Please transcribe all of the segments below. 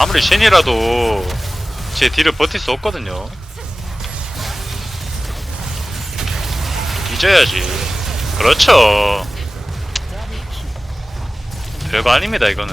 아무리 쉔이라도 제 딜을 버틸 수 없거든요. 잊어야지. 그렇죠. 별거 아닙니다, 이거는.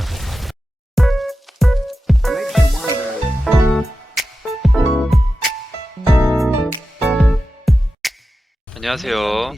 안녕하세요.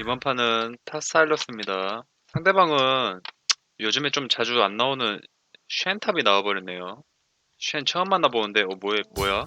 이번 판은 타사일러스입니다. 상대방은 요즘에 좀 자주 안 나오는 쉔탑이 나와버렸네요. 쉔 처음 만나보는데, 어, 뭐야, 뭐야?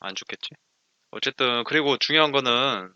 안 죽겠지? 어쨌든, 그리고 중요한 거는,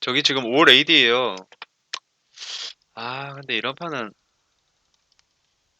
저기 지금 5 레이디에요. 아, 근데 이런 판은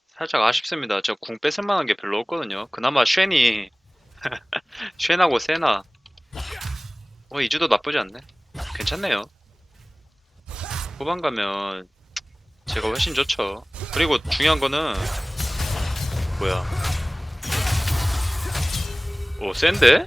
살짝 아쉽습니다. 저 궁 뺏을 만한 게 별로 없거든요. 그나마 쉔이, 쉔하고 세나, 어, 이주도 나쁘지 않네. 괜찮네요. 후반 가면 제가 훨씬 좋죠. 그리고 중요한 거는 뭐야? 오, 센데?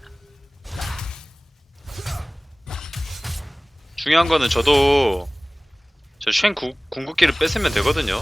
중요한 거는 저도 저쉔 궁극기를 뺏으면 되거든요.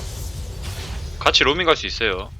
같이 로밍 갈 수 있어요.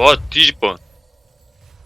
와 뒤집번.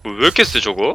뭐, 왜 이렇게 세 저거?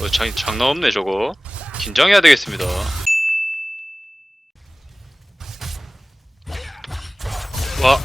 어, 장, 장난 없네 저거. 긴장해야 되겠습니다. 와.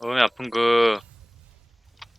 몸이 아픈 그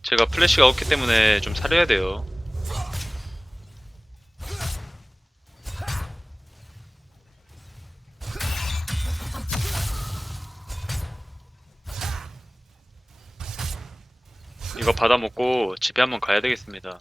제가 플래시가 없기 때문에 좀 살려야 돼요 받아먹고 집에 한번 가야 되겠습니다.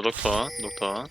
어, 녹턴, 녹턴.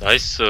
나이스.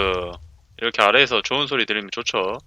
이렇게 아래에서 좋은 소리 들으면 좋죠.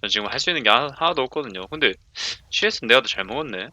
전 지금 할 수 있는 게 하나, 하나도 없거든요. 근데 CS는 내가 더 잘 먹었네.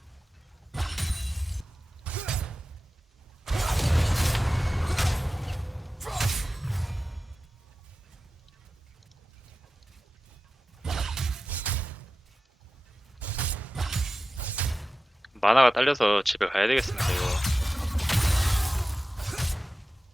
만화가 딸려서 집에 가야 되겠습니다, 이거.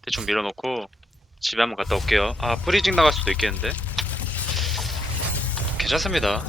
대충 밀어놓고 집에 한번 갔다 올게요. 아, 프리징 나갈 수도 있겠는데? 괜찮습니다.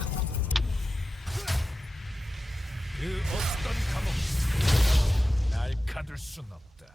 그 어떤 감옥도 날 가둘 순 없다.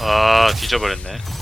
아, 뒤져버렸네.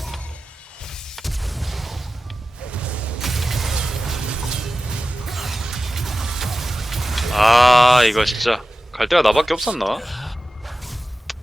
아, 이거 진짜 갈 데가 나밖에 없었나?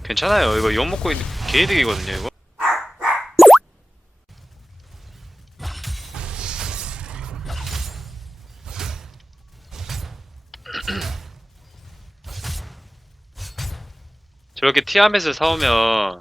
괜찮아요. 이거 욕 먹고 있는 개이득이거든요, 이거. 저렇게 티아멧을 사오면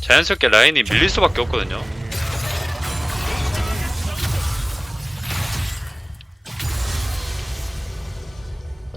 자연스럽게 라인이 밀릴 수밖에 없거든요.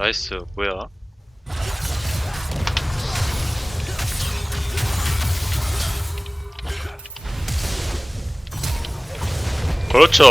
나이스, 뭐야? 그렇죠.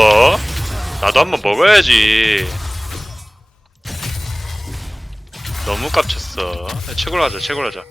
나도 한번 먹어야지. 너무 깝쳤어. 최고로 하자, 최고로 하자.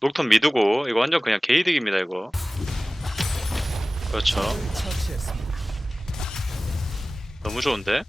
녹턴 미두고 이거 완전 그냥 개이득입니다 이거 그렇죠. 너무 좋은데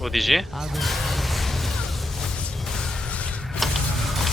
어디지? 아, 네.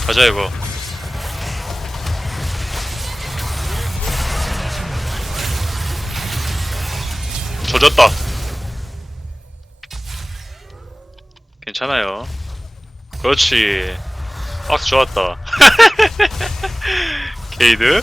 가자 이거. 젖었다. 괜찮아요. 그렇지. 박스 좋았다. 게이드?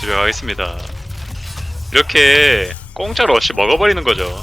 집에 가겠습니다. 이렇게 공짜로 없이 먹어버리는 거죠.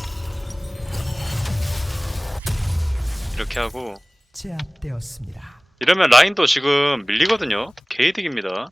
이렇게 하고 제압되었습니다. 이러면 라인도 지금 밀리거든요. 게이득입니다.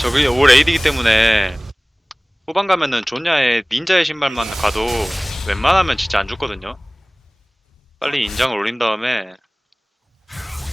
저기 올 에이드이기 때문에 후반 가면은 존야의 닌자의 신발만 가도 웬만하면 진짜 안 죽거든요. 빨리 인장을 올린 다음에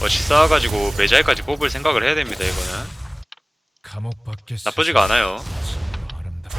어시 쌓아가지고 메자이까지 뽑을 생각을 해야 됩니다. 이거는 나쁘지가 않아요. 참으로 아름답다.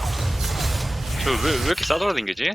저왜왜 이렇게 싸돌아댕기지?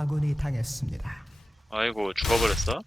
아군이 당했습니다. 아이고 죽어버렸어.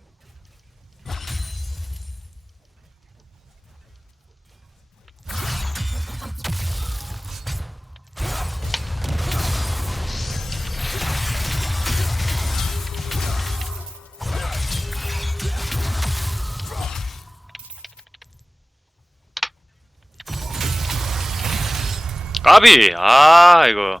까비! 아, 이거.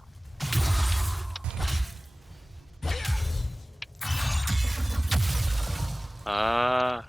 아,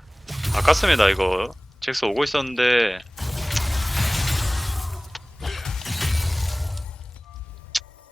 아깝습니다, 이거. 잭스 오고 있었는데.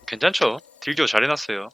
괜찮죠? 딜교 잘 해놨어요.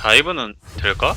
다이브는 될까?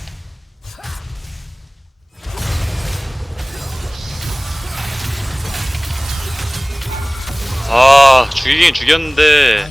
아, 죽이긴 죽였는데.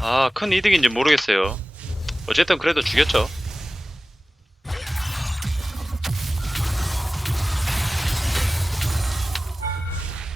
아, 큰 이득인지 모르겠어요. 어쨌든 그래도 죽였죠.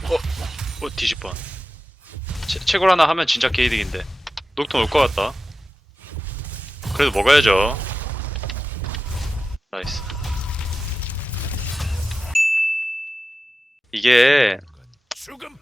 어, 어, 뒤집번. 채, 채굴 하나 하면 진짜 개이득인데. 녹턴 올 것 같다. 그래도 먹어야죠. 나이스. 이게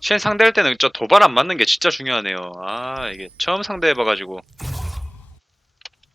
쉔 상대할 때는 저 도발 안 맞는 게 진짜 중요하네요. 아 이게 처음 상대해봐가지고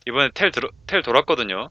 이번에 텔 들어 텔 돌았거든요.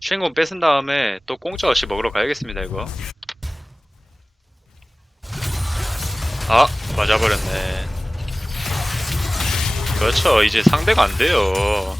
쉔공 뺏은 다음에 또 공짜 없이 먹으러 가야겠습니다 이거. 아 맞아버렸네. 그렇죠 이제 상대가 안 돼요.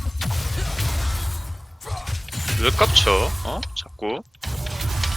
왜 깝쳐? 어? 자꾸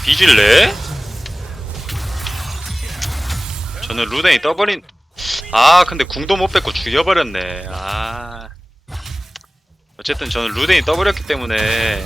뒤질래? 저는 루덴이 떠버린 아 근데 궁도 못 뺏고 죽여버렸네 아 어쨌든 저는 루덴이 떠버렸기 때문에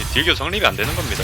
이 딜교 성립이 안 되는 겁니다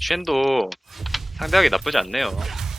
쉔도 상대하기 나쁘지 않네요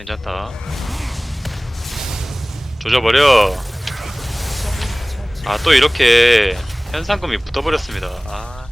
괜찮다. 조져버려. 아 또 이렇게 현상금이 붙어버렸습니다. 아.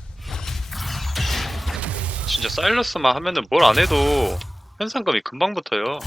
진짜 사일러스만 하면은 뭘 안 해도 현상금이 금방 붙어요.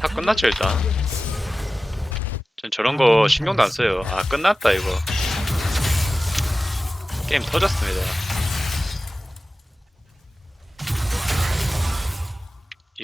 다 끝났죠 일단. 전 저런 거 신경도 안 써요. 아 끝났다 이거. 게임 터졌습니다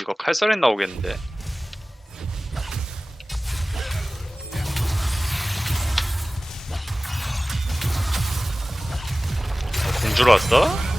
이거 칼썰이 나오겠는데 어, 공주로 왔어?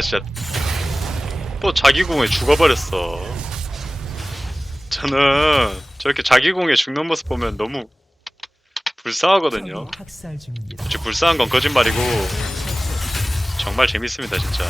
진짜 또 자기 공에 죽어버렸어. 저는 저렇게 자기 공에 죽는 모습 보면 너무 불쌍하거든요. 혹시 불쌍한 건 거짓말이고 정말 재밌습니다 진짜.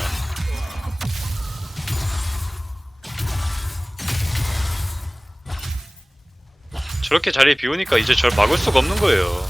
저렇게 자리에 비우니까 이제 절 막을 수가 없는 거예요.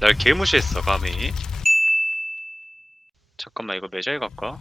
날 개무시했어 감히. 잠깐만 이거 매자에 갈까?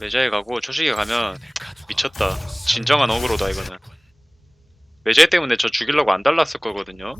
매자에 가고 초식에 가면 미쳤다. 진정한 어그로다 이거는. 매자에 때문에 저 죽이려고 안 달랐을 거거든요.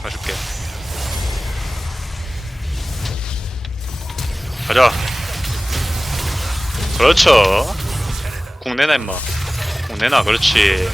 가줄게. 가자. 그렇죠. 국내나 임마. 국내나 그렇지.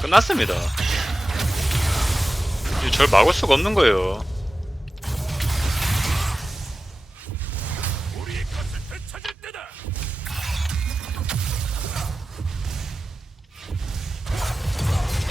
끝났습니다. 이절 막을 수가 없는 거예요.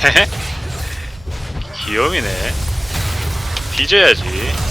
헤헤. 귀염이네. 뒤져야지.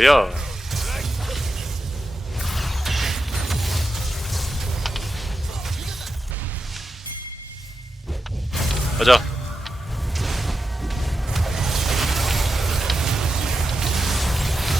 뭐야? 가자.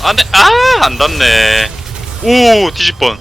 안 돼. 아, 안 닿네. 오, 뒤집번.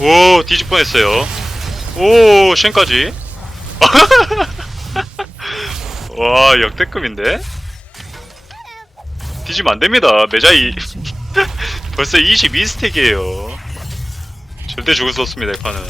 오, 뒤집번 했어요. 오, 쉔까지. 와, 역대급인데? 뒤지면 안 됩니다. 매자이 벌써 22스택이에요. 절대 죽을 수 없습니다, 이 판은.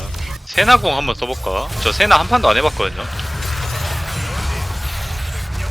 세나공 한번 써볼까? 저 세나 한 판도 안 해봤거든요.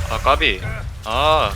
아, 까비. 아.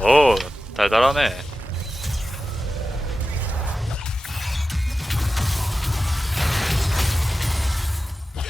오, 달달하네.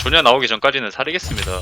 조냐 나오기 전까지는 사리겠습니다.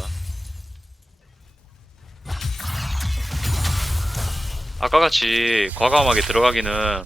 아까같이 과감하게 들어가기는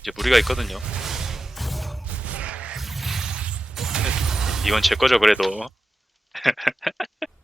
이제 무리가 있거든요. 이건 제 거죠, 그래도.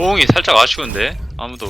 호응이 살짝 아쉬운데 아무도.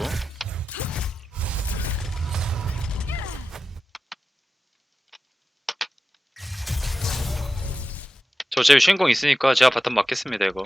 저 어차피 쉔공 있으니까 제가 바텀 맞겠습니다 이거.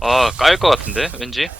아 까일 것 같은데? 왠지?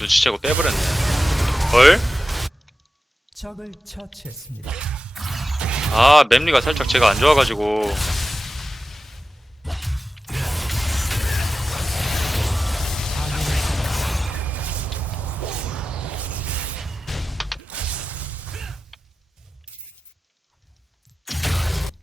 눈치채고 빼버렸네. 헐? 적을 처치했습니다. 아 맵리가 살짝 제가 안 좋아가지고.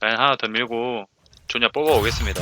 라인 하나 더 밀고 조냐 뽑아 오겠습니다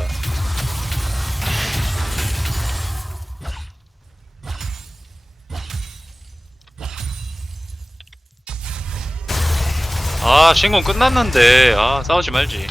아 신공 끝났는데. 아 싸우지 말지.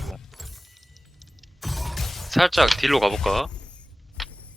살짝 딜로 가볼까?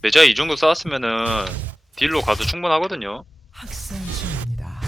매자 이 정도 싸웠으면은 딜로 가도 충분하거든요. 학살 중입니다.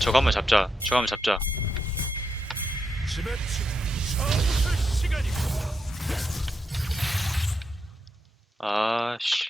저거 한번 잡자. 저거 한번 잡자. 아씨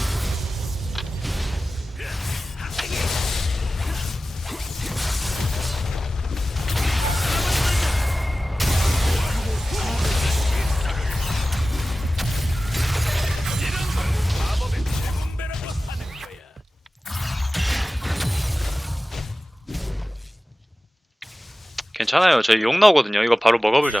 괜찮아요. 저희 욕 나오거든요. 이거 바로 먹어보자.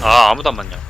아 아무도 안 맞냐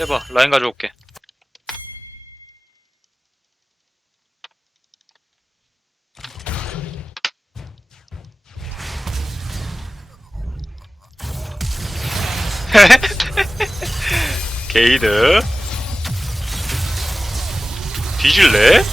해봐. 라인 가져올게. 게이드. 뒤질래?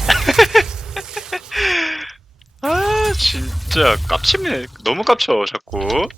아 진짜 깝치네 너무 깝쳐 자꾸.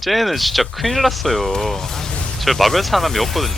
쟤는 진짜 큰일 났어요 저 막을 사람이 없거든요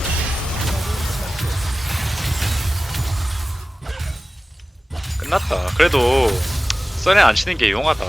끝났다 그래도 썰에 안 치는 게 용하다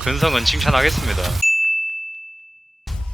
근성은 칭찬하겠습니다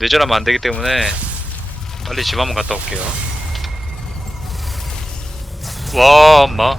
뇌절하면 안 되기 때문에 빨리 집 한번 갔다 올게요. 와, 엄마.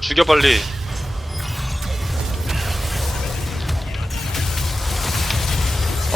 죽여 빨리.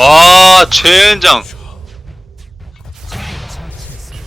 아, 젠장.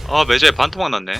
아, 매자에 반토막 났네.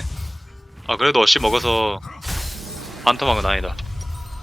아, 그래도 어씨 먹어서 반토막은 아니다.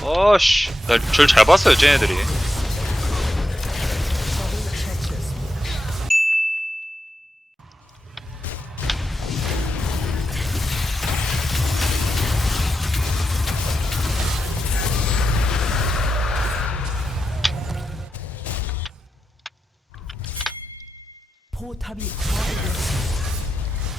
어씨, 나줄 잘 봤어요, 쟤네들이.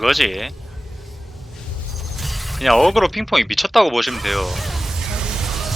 이거지. 그냥 어그로 핑퐁이 미쳤다고 보시면 돼요.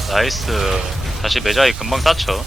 나이스. 다시 매자이 금방 쌓죠.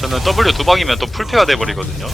저는 W 두 방이면 또 풀패가 돼버리거든요.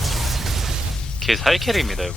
개 사이 캐리입니다, 이거.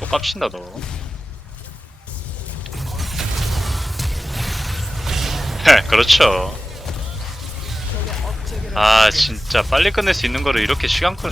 또 깝친다, 너. 그렇죠. 아 진짜 빨리 끝낼 수 있는 거를 이렇게 시간 끌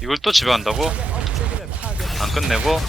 이걸 또 집에 간다고? 안 끝내고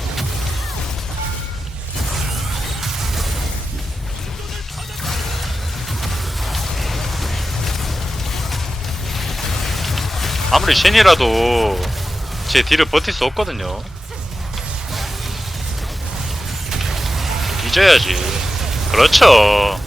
아무리 쉔이라도 제 딜을 버틸 수 없거든요 잊어야지. 그렇죠.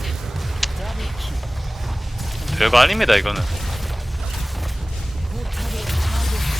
별거 아닙니다 이거는.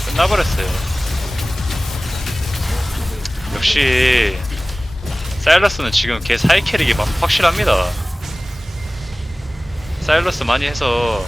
끝나버렸어요. 역시 사일러스는 지금 걔 사이 캐릭이 막 확실합니다. 사일러스 많이 해서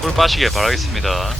꿀 빠시길 바라겠습니다.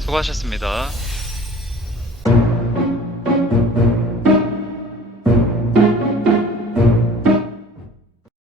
수고하셨습니다